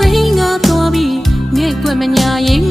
စိတ်ငါသွားပြီငဲ့ွယ်မညာရင်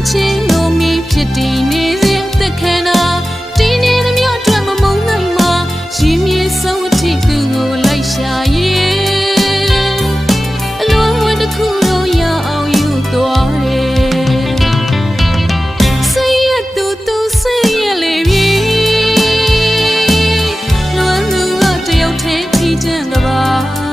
Chia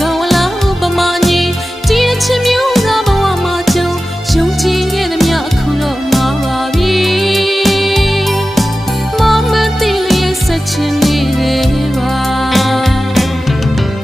ကောင်လာဥပမာကြီးတည်ချင်မျိုးကဘဝမှာကြုံယုံကြည်ခဲ့သမျှအခုတော့မှာပါပြီမမတိလျက်ဆက်ချင်နေလေပါ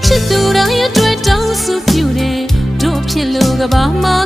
ချစ်သူတိုင်းအတွက်တောင်းဆိုပြုတယ်တို့ဖြစ်လို့ကဘာမှာ